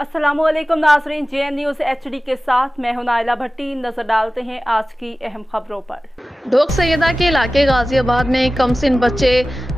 Aslam Nazreen J N news H D के साथ मैं हूँ नायला भट्टी। नज़र डालते हैं आज की अहम खबरों पर। ढोक सैदा के इलाके गाजियाबाद में कमसिन बच्चे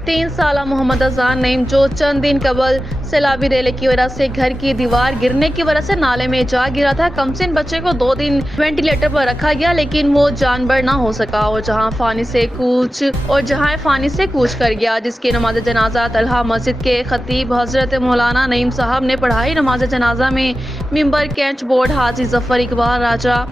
तीन साल मोहम्मद अजान नईम जो चंद दिन कबल सैलाबी रेले की वजह से घर की दीवार गिरने की वजह से नाले में जा गिरा था। कमसिन बच्चे को दो दिन वेंटिलेटर पर रखा गया, लेकिन वो जानबर ना हो सका और जहाँ फानी से कूच और जहाँ फानी से कूच कर गया, जिसकी नमाज़ जनाजा तलहा मस्जिद के खतीब हज़रत मौलाना नईम साहब ने पढ़ाई नमाज़ जनाजा में मिम्बर कैंच बोर्ड हाजी ज़फ़र इकबाल राजा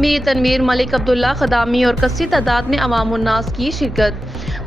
मीर तनवीर मलिक अब्दुल्ला, खदामी और कसी तादाद में अवामनास की शिरकत।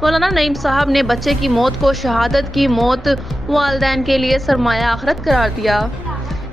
मौलाना नईम साहब ने बच्चे की मौत को शहादत की मौत वालदेन के लिए सरमाया आखरत करार दिया।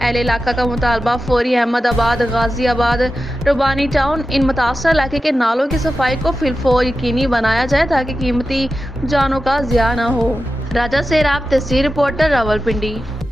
एल इलाका का मुतालबा, फौरी अहमदाबाद, गाजियाबाद, रुबानी टाउन, इन मुतासर इलाके के नालों की सफ़ाई को फिलफो यकीनी बनाया जाए ताकि कीमती जानों का जिया न हो। राजा से राब तहसील रिपोर्टर रावलपिंडी